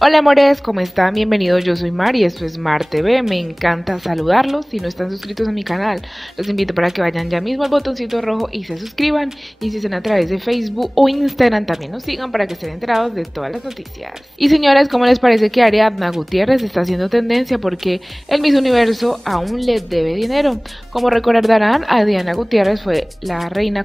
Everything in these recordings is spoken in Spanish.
Hola amores, ¿cómo están? Bienvenidos, yo soy Mari y esto es Mar TV. Me encanta saludarlos. Si no están suscritos a mi canal, los invito para que vayan ya mismo al botoncito rojo y se suscriban. Y si están a través de Facebook o Instagram, también nos sigan para que estén enterados de todas las noticias. Y señores, ¿cómo les parece que Ariadna Gutiérrez está haciendo tendencia? Porque el Miss Universo aún le debe dinero. Como recordarán, a Diana Gutiérrez fue la reina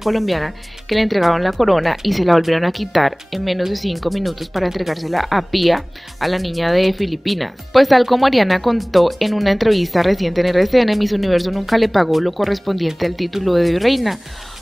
colombiana que le entregaron la corona y se la volvieron a quitar en menos de 5 minutos para entregársela a Pía a la niña de Filipinas. Pues tal como Ariana contó en una entrevista reciente en RCN, Miss Universo nunca le pagó lo correspondiente al título de reina.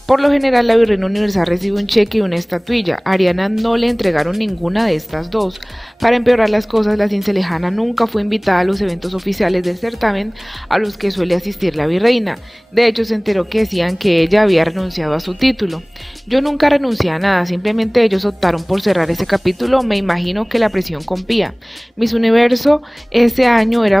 Por lo general, la Virreina Universal recibe un cheque y una estatuilla. A Ariana no le entregaron ninguna de estas dos. Para empeorar las cosas, la cincelejana nunca fue invitada a los eventos oficiales del certamen a los que suele asistir la virreina. De hecho, se enteró que decían que ella había renunciado a su título. Yo nunca renuncié a nada, simplemente ellos optaron por cerrar ese capítulo. Me imagino que la presión compía. Miss Universo ese año era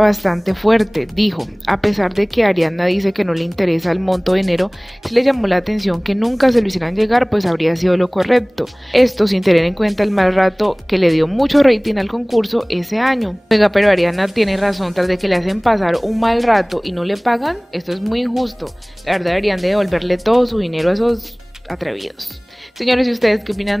bastante fuerte, dijo. A pesar de que Ariana dice que no le interesa el monto de enero, sí le llamó la atención que nunca se lo hicieran llegar, pues habría sido lo correcto. Esto sin tener en cuenta el mal rato que le dio mucho rating al concurso ese año. Venga, pero Ariana tiene razón, tras de que le hacen pasar un mal rato y no le pagan, esto es muy injusto. La verdad deberían de devolverle todo su dinero a esos atrevidos. Señores, ¿y ustedes qué opinan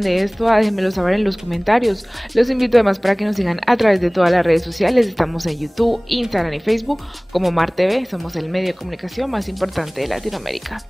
de esto? Ah, déjenmelo saber en los comentarios. Los invito además para que nos sigan a través de todas las redes sociales. Estamos en YouTube, Instagram y Facebook como Mar TV. Somos el medio de comunicación más importante de Latinoamérica.